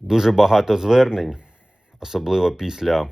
Дуже багато звернень, особливо після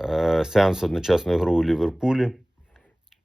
е, сеансу одночасної гри у Ліверпулі.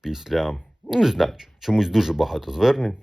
Після, ну, не знаю, чомусь дуже багато звернень.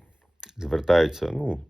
Звертаються, ну,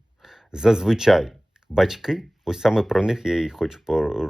зазвичай батьки. Ось саме про них я і хочу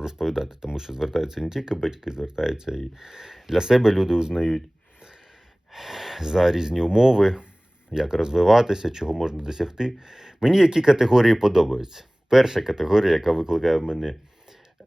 розповідати, тому що звертаються не тільки батьки, звертаються і для себе люди узнають за різні умови, як розвиватися, чого можна досягти. Мені які категорії подобаються. Перша категорія, яка викликає в мене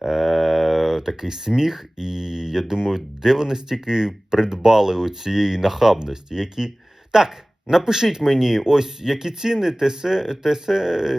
е, такий сміх, і я думаю, де вони стільки придбали у цієї нахабності, які. Так, напишіть мені, ось які ціни, ТС, ТС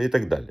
і так далі.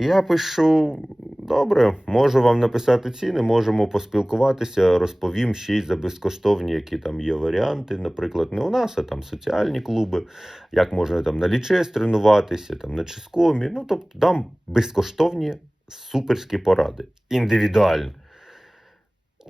Я пишу: добре, можу вам написати ціни, можемо поспілкуватися, розповім ще й за безкоштовні, які там є варіанти. Наприклад, не у нас, а там соціальні клуби, як можна там на лічес тренуватися, там на ческомі. Ну, тобто дам безкоштовні суперські поради. Індивідуально.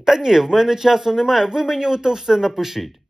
Та ні, в мене часу немає. Ви мені ото все напишіть.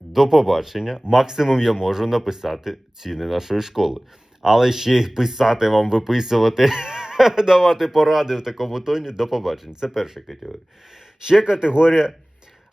До побачення. Максимум я можу написати ціни нашої школи. Але ще й писати вам, виписувати, давати поради в такому тоні. До побачення. Це перша категорія. Ще категорія.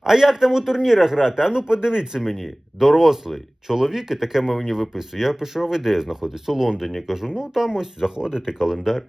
А як там у турнірах грати? А ну подивіться мені, дорослий чоловік, і таке мені виписує. Я пишу, а ви де знаходитесь? У Лондоні. Кажу, ну там ось заходите, календар.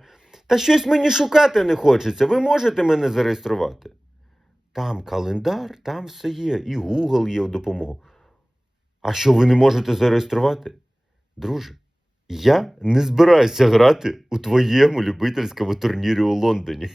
Та щось мені шукати не хочеться. Ви можете мене зареєструвати? Там календар, там все є. І Google є у допомогу. А що ви не можете зареєструвати? Друже, я не збираюся грати у твоєму любительському турнірі у Лондоні.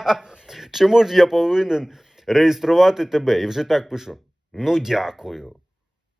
Чому ж я повинен реєструвати тебе? І вже так пишу: Ну, дякую.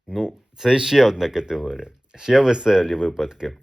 Ну, це ще одна категорія. Ще веселі випадки.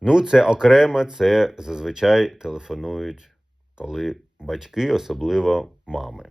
Ну, це окремо, це зазвичай телефонують, коли батьки, особливо мами.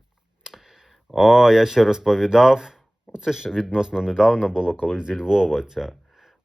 О, я ще розповідав. Оце ж відносно недавно було, коли зі Львова ця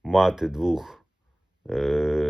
мати двох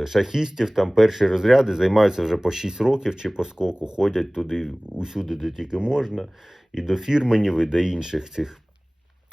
шахістів, там перші розряди займаються вже по 6 років чи по скоку, ходять туди усюди, де тільки можна, і до фірменів, і до інших цих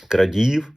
крадіїв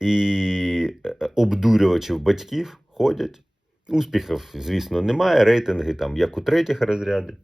і е, обдурювачів батьків ходять. Успіхів, звісно, немає. Рейтинги там, як у третіх розрядах.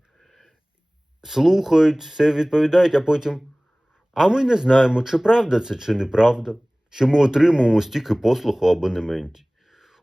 Слухають, все відповідають, а потім. А ми не знаємо, чи правда це, чи неправда, що ми отримуємо стільки послуг у абонементі.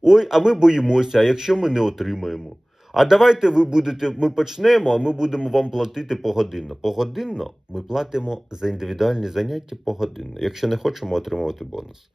Ой, а ми боїмося, а якщо ми не отримаємо. А давайте ви будете, ми почнемо, а ми будемо вам платити погодинно. Погодинно ми платимо за індивідуальні заняття погодинно, якщо не хочемо отримувати бонус.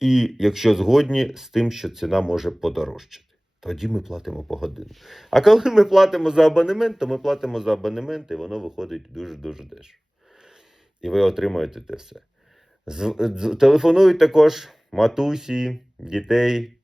І якщо згодні з тим, що ціна може подорожчати, тоді ми платимо погодинно. А коли ми платимо за абонемент, то ми платимо за абонемент, і воно виходить дуже-дуже дешево. І ви отримуєте те все. Телефонують також матусі, дітей.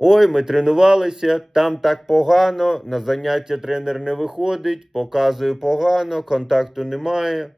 Ой, ми тренувалися, там так погано, на заняття тренер не виходить, показує погано, контакту немає.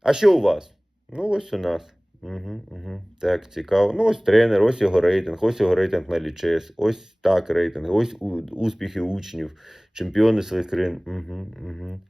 А що у вас? Ну, ось у нас. Угу, угу. Так, цікаво. Ну, ось тренер, ось його рейтинг, ось його рейтинг на лічес, ось так рейтинг, ось успіхи учнів, чемпіони своїх країн. Угу, угу.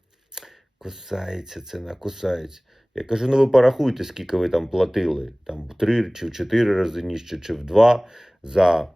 Кусається ціна, кусається. Я кажу, ну ви порахуйте, скільки ви там платили. Там в три чи в чотири рази ніжче, чи в два за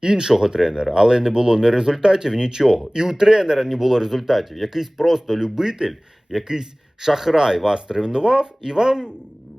іншого тренера, але не було ні результатів, нічого. І у тренера не було результатів. Якийсь просто любитель, якийсь шахрай вас тренував, і вам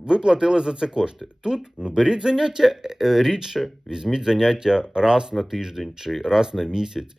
ви платили за це кошти. Тут ну, беріть заняття е, рідше, візьміть заняття раз на тиждень чи раз на місяць.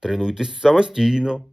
Тренуйтесь самостійно.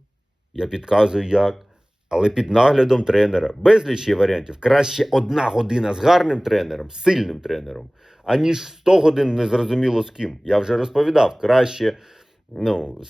Я підказую як. Але під наглядом тренера. Безліч є варіантів. Краще одна година з гарним тренером, сильним тренером, аніж 100 годин незрозуміло з ким. Я вже розповідав, краще ну,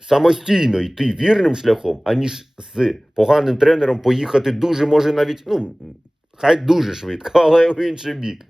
самостійно йти вірним шляхом, аніж з поганим тренером поїхати дуже, може навіть, ну, хай дуже швидко, але в інший бік.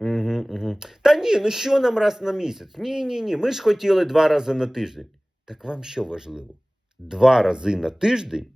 Угу, угу. Та ні, ну що нам раз на місяць? Ні, ні, ні. Ми ж хотіли два рази на тиждень. Так вам що важливо? Два рази на тиждень?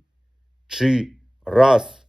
Чи раз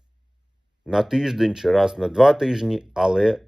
на тиждень, чи раз на два тижні, але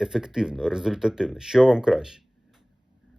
ефективно, результативно. Що вам краще?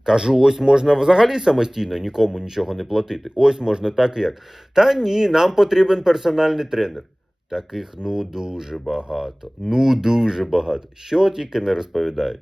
Кажу, ось можна взагалі самостійно нікому нічого не платити. Ось можна так і як. Та ні, нам потрібен персональний тренер. Таких ну дуже багато. Ну дуже багато. Що тільки не розповідають.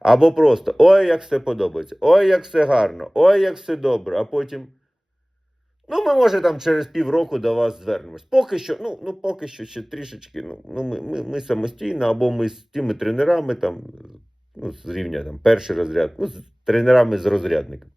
Або просто ой, як все подобається, ой, як все гарно, ой, як все добре, а потім. Ну, ми, може, там через півроку до вас звернемось. Поки що, ну, ну поки що ще трішечки. Ну, ну ми, ми, ми самостійно, або ми з тими тренерами, там, ну, з рівня там, перший розряд, ну, з тренерами з розрядником.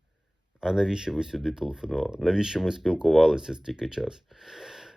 А навіщо ви сюди телефонували? Навіщо ми спілкувалися стільки часу?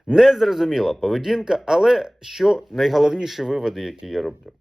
Незрозуміла поведінка, але що найголовніші виводи, які я роблю?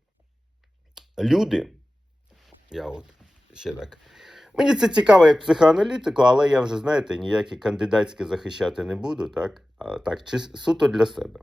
Люди, я от ще так. Мені це цікаво як психоаналітику, але я вже, знаєте, ніякі кандидатські захищати не буду, так? А, так, чи суто для себе.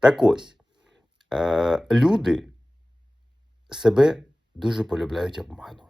Так ось, е, люди себе дуже полюбляють обманувати.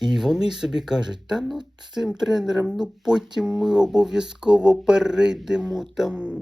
І вони собі кажуть, та ну цим тренером, ну потім ми обов'язково перейдемо там.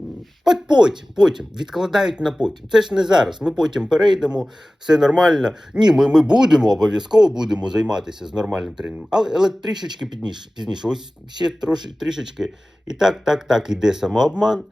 Потім, потім, відкладають на потім. Це ж не зараз. Ми потім перейдемо, все нормально. Ні, ми, ми будемо обов'язково будемо займатися з нормальним тренером, але, але трішечки пізніше, пізніше. Ось ще трошки, трішечки. І так, так, так, іде самообман.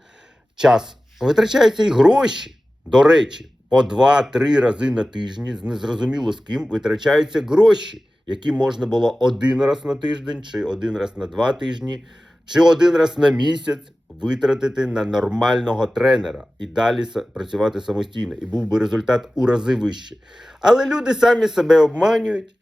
Час витрачаються і гроші. До речі, по 2-3 рази на тижні, незрозуміло з ким, витрачаються гроші які можна було один раз на тиждень, чи один раз на два тижні, чи один раз на місяць витратити на нормального тренера і далі працювати самостійно. І був би результат у рази вищий. Але люди самі себе обманюють.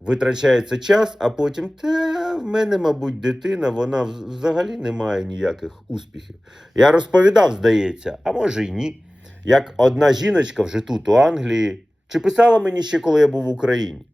Витрачається час, а потім та в мене, мабуть, дитина, вона взагалі не має ніяких успіхів. Я розповідав, здається, а може й ні. Як одна жіночка вже тут, у Англії, чи писала мені ще, коли я був в Україні?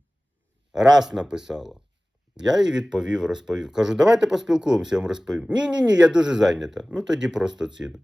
Раз написала. Я їй відповів, розповів. Кажу, давайте поспілкуємося, я вам розповім. Ні, ні, ні, я дуже зайнята. Ну тоді просто ціну.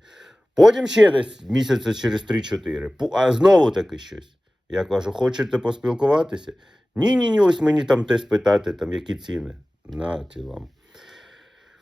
Потім ще десь місяця через 3-4. А знову таки щось. Я кажу, хочете поспілкуватися? Ні, ні, ні, ось мені там те спитати, там, які ціни. Наті вам.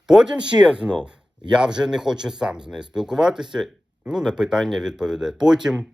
Потім ще знов. Я вже не хочу сам з нею спілкуватися. Ну, на питання відповідає. Потім.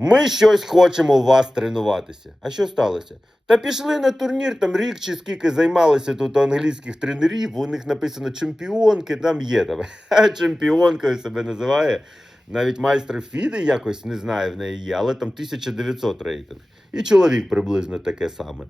Ми щось хочемо у вас тренуватися. А що сталося? Та пішли на турнір, там рік чи скільки займалися тут англійських тренерів, у них написано чемпіонки, там є там. Чемпіонкою себе називає. Навіть майстер Фіди якось не знаю, в неї є, але там 1900 рейтинг. І чоловік приблизно таке саме.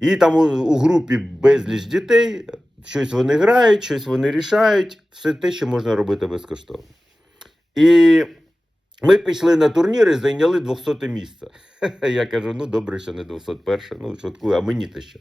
І там у, у групі безліч дітей, щось вони грають, щось вони рішають, все те, що можна робити безкоштовно. І ми пішли на турнір і зайняли 200 місце. Я кажу: ну добре, що не 201, ну шуткую, а мені то що.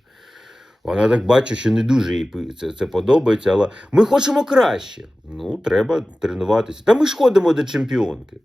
Вона так бачить, що не дуже їй це, це подобається, але ми хочемо краще. Ну, треба тренуватися. Та ми ж ходимо до чемпіонки.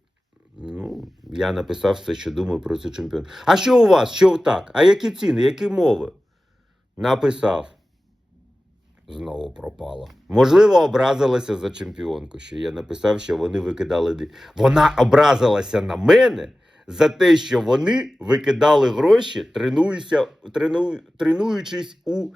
Ну, я написав все, що думаю про цю чемпіонку. А що у вас? Що так? А які ціни, які мови? Написав. Знову пропала. Можливо, образилася за чемпіонку, що я написав, що вони викидали. Вона образилася на мене за те, що вони викидали гроші, тренуюся, трену, тренуючись у.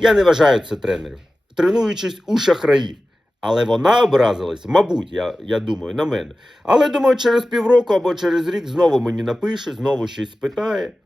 Я не вважаю це тренерів. Тренуючись у шахраїв. Але вона образилась, мабуть, я, я думаю, на мене. Але думаю, через півроку або через рік знову мені напише, знову щось спитає.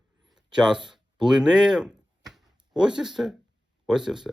Час плине. Ось і все. Ось і все.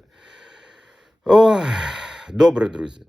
Добре, друзі.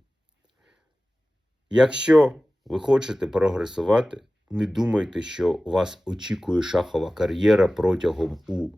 Якщо ви хочете прогресувати, не думайте, що вас очікує шахова кар'єра протягом у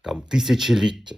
там, тисячоліття.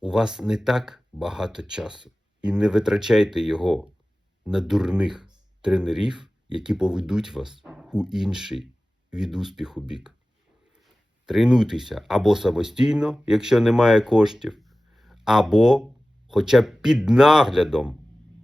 У вас не так багато часу. І не витрачайте його на дурних тренерів, які поведуть вас у інший від успіху бік. Тренуйтеся або самостійно, якщо немає коштів, або хоча б під наглядом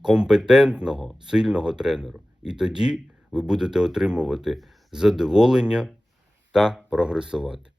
компетентного, сильного тренера. І тоді ви будете отримувати задоволення та прогресувати.